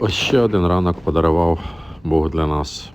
Ось ще один ранок подарував Бог для нас.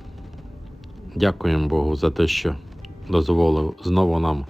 Дякуємо Богу за те, що дозволив знову нам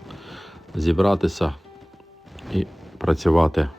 зібратися і працювати.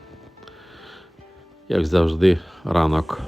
Як завжди, ранок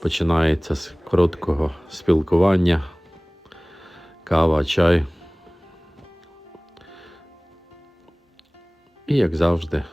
починається з короткого спілкування, кава, чай. І як завжди,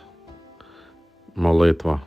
молитва.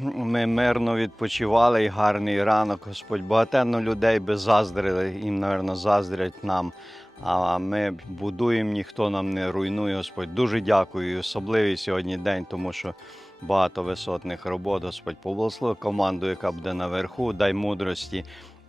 Ми мирно відпочивали і гарний ранок. Господь багатенно людей би заздрили, їм, мабуть, заздрять нам. А ми будуємо, ніхто нам не руйнує, Господь. Дуже дякую. І Особливий сьогодні день, тому що багато висотних робот, Господь. Поблагослови команду, яка буде наверху, дай мудрості.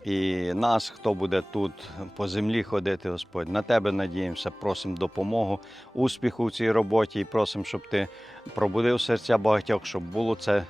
І нас, хто буде тут по землі ходити, Господь, на тебе надіємося, просимо допомогу, успіху в цій роботі і просимо, щоб ти пробудив серця багатьох, щоб було це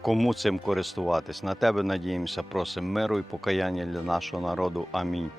кому цим користуватись. На тебе надіємося, просимо миру і покаяння для нашого народу. Амінь.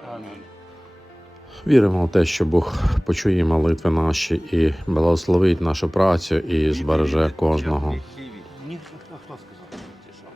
Віримо в те, що Бог почує молитви наші і благословить нашу працю і збереже кожного. Ні, хто сказав?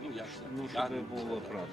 Ну? Ну, щоб було знаю.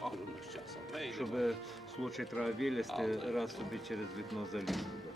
Правда. Часом. Щоб случай треба вилізти, раз собі через вікно заліз туди.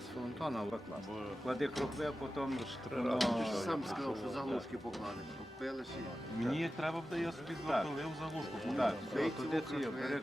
З фонтана покласти. Клади крокви, потім воно... Сам сказав, що заглушки і Мені треба буде, я собі запилив заглушку. Так, туди ці бери,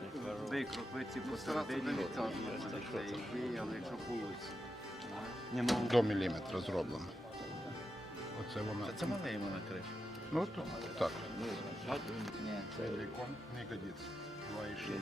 бий кроквиці посередині. але якщо вийде. Ну, до міліметра зроблено. Оце вона. Це мале йому накрив. Ну то так. Ні, це Вікон не годиться. 2,6.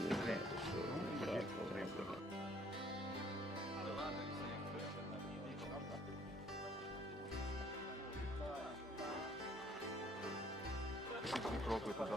кроки туди.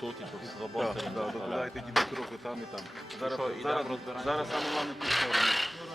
Тут і тут так, додайте ді кроки там і там. Зараз, зараз, зараз саме головне.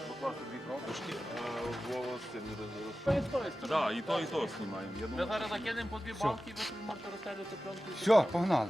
Покласти дві кнопочки, а Вова не розуміє. Так, і то, і то знімаємо. Я Ми думаю, зараз закинемо по дві балки, і ви собі можете розстелювати пленку. Все, погнали.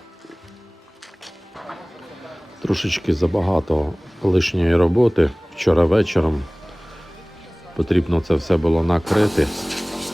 Трошечки забагато лишньої роботи. Вчора вечором потрібно це все було накрити,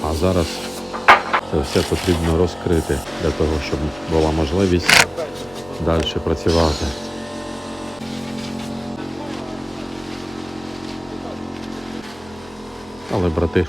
а зараз це все потрібно розкрити для того, щоб була можливість далі працювати. Але брати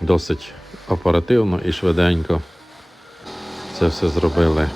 досить оперативно і швиденько це все зробили.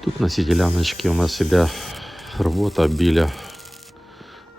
Тут на цій діляночці у нас іде робота біля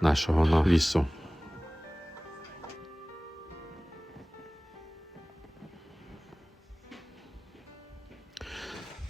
нашого навісу.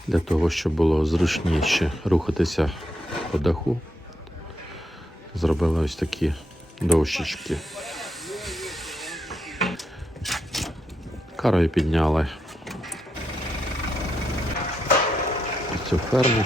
Для того, щоб було зручніше рухатися по даху, зробили ось такі дощечки. Карою підняли цю ферму.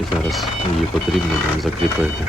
І зараз її потрібно нам закріпити.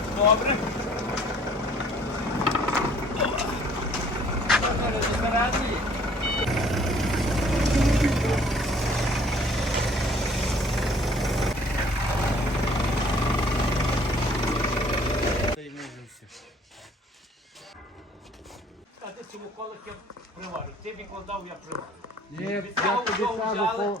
А ти цьому колики приварив. Ти відкладав, я приварив. Ні, я Від цього тобі всього кажу, взяли по...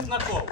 Однаково.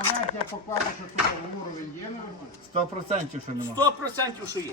А знаєте, я покладу, що тут уровень є на роботі? Сто процентів, що нема. Сто процентів, що є.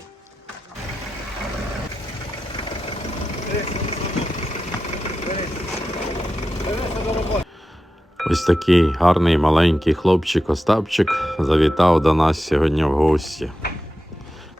Ось такий гарний маленький хлопчик Остапчик завітав до нас сьогодні в гості.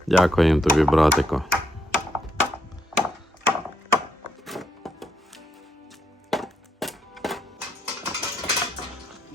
Дякуємо тобі, братико.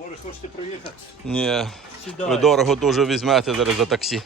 Може, хочете приїхати? Ні, ви дорого дуже візьмете зараз за таксі.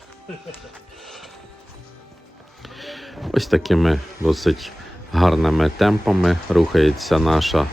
Ось такими досить гарними темпами рухається наша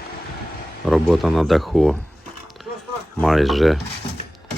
робота на даху. Майже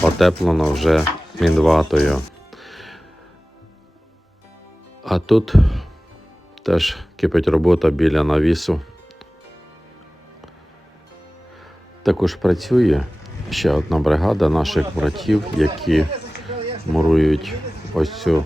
потеплено вже мінватою. А тут теж кипить робота біля навісу. Також працює ще одна бригада наших братів, які мурують ось цю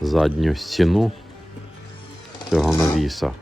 задню стіну цього навіса.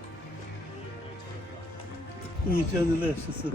Нічого не лишиться.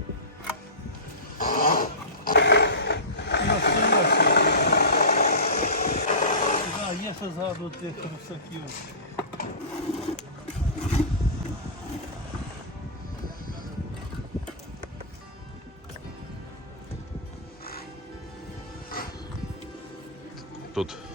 Да, є що згадувати тих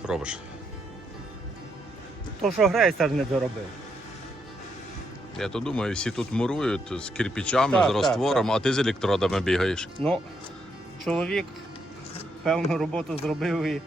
робиш. То, що грейстер не доробив. Я то думаю, всі тут мурують з кирпичами, Так, з так, розтвором, а ти з електродами бігаєш. Ну, чоловік певну роботу зробив і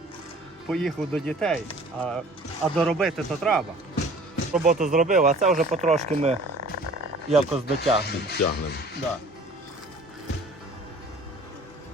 поїхав до дітей, а, а доробити то треба. Роботу зробив, а це вже потрошки ми якось дотягнемо. Тягнемо. Да.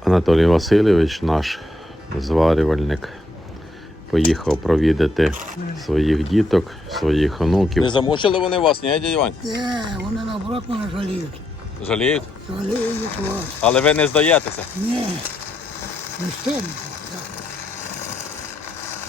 Анатолій Васильович, наш зварювальник, поїхав провідати своїх діток, своїх онуків. Не замучили вони вас, ні, дядя Вань? Ні, вони наоборот мене жаліють. Жаліють? Жаліють вас. Але ви не здаєтеся. Ні. Не стидно.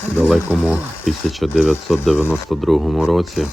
В далекому 1992 році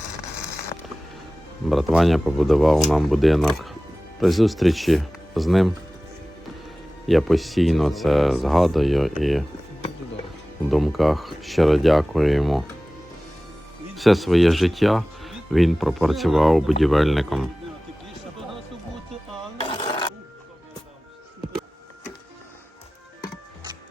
брат Ваня побудував нам будинок. При зустрічі з ним я постійно це згадую і в думках щиро дякую йому. Все своє життя він пропрацював будівельником.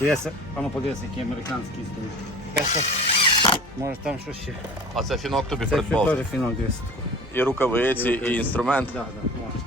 Дивися, пану подивися, який американський здобув. Може там що ще? А це фінок тобі Це придбав. теж фінок дивися. І рукавиці, і інструмент. Да, да, можна.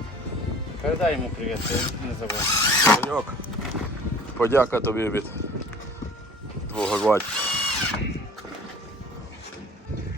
Передай йому привіт, я не забув. Саньок, подяка тобі від твого батька.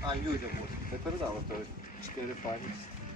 А, буде. Ти передала то чотири парі.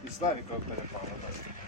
І Славіка перепала.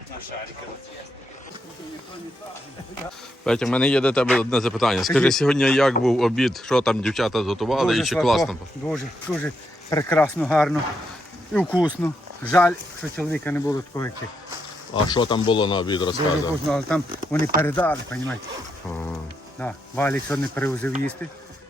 На шарика. Петя, в мене є до тебе одне запитання. Скажи сьогодні, як був обід, що там дівчата зготували і чи класно? Дуже, дуже прекрасно, гарно і вкусно. Жаль, що чоловіка не було такого, як ти. А що там було на обід, Дуже вкусно, але там вони передали, розумієте? Да. Валік сьогодні привозив їсти.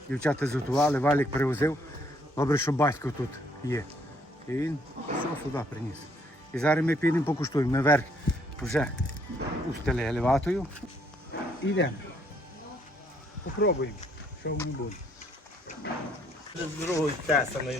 Дівчата зготували, Валік привозив. Добре, що батько тут є. І він все сюди приніс. І зараз ми підемо покуштуємо. Ми верх вже устелили ватою. І йдемо. Попробуємо, що воно буде. з другою те самої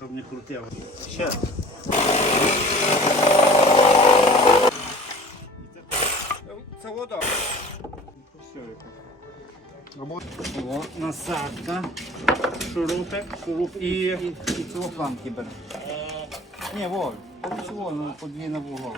Щоб не крутило. Ще. Це вода. О, насадка, шурупик, шуруп і, і цього фламки бере. Ні, Воль, от цього, ну, подвійна вугол.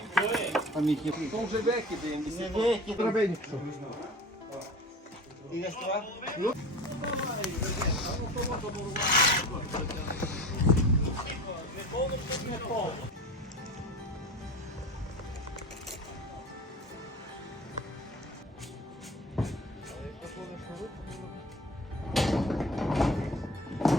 Там їх є. То вже викидаємо. Не викидаємо. І не става?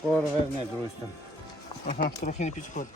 Порве сторону. Ага, трохи не підходить.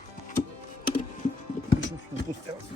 Ну, що ж,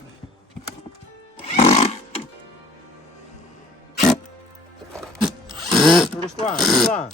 Руслан, Руслан,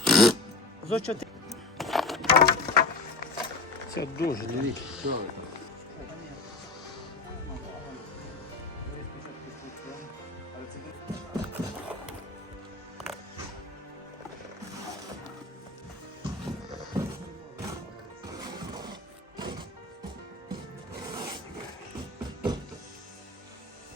за що ти? Це дуже дивіться.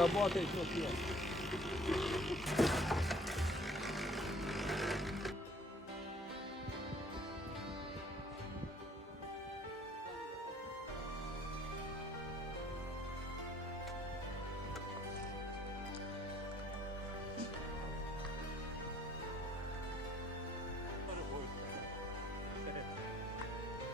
Хто не працює, то п'є.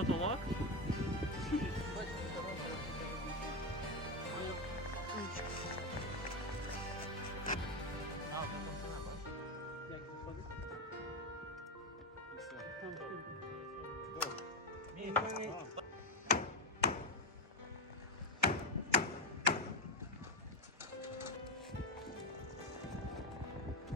katalog.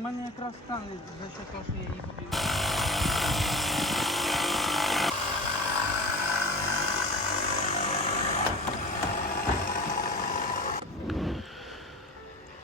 У мене якраз стане за що то, що я їх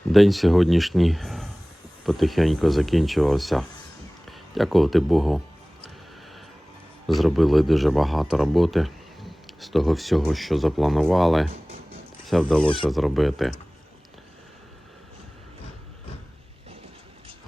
День сьогоднішній потихеньку закінчувався. Дякувати Богу. Зробили дуже багато роботи з того всього, що запланували. Це вдалося зробити.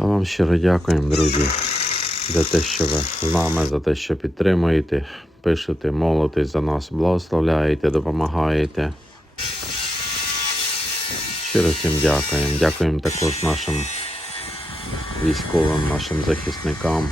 Вам щиро дякуємо, друзі, за те, що ви з нами, за те, що підтримуєте, пишете, молитесь за нас, благословляєте, допомагаєте. Щиро всім дякуємо. Дякуємо також нашим військовим, нашим захисникам,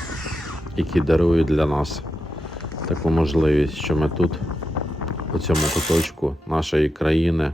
які дарують для нас таку можливість, що ми тут, у цьому куточку нашої країни,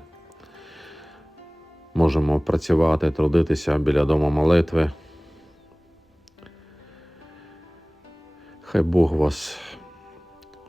можемо працювати, трудитися біля дому молитви. Хай Бог вас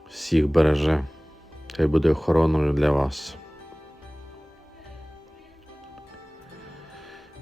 всіх береже, хай буде охороною для вас.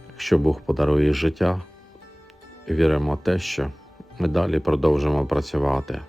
Якщо Бог подарує життя, віримо в те, що ми далі продовжимо працювати.